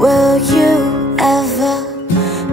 Will you ever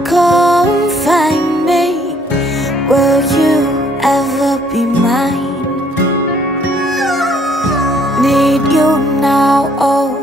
come find me? Will you ever be mine? Need you now, oh,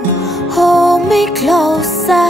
hold me closer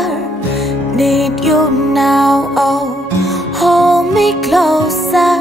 Need you now, oh, hold me closer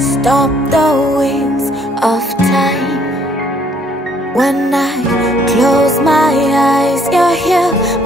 Stop the wheels of time When I close my eyes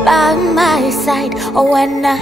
by my side. Or when I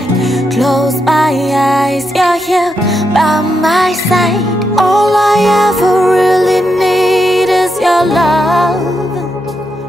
close my eyes You're here by my side. All I ever really need is your love.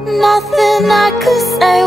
Nothing I could say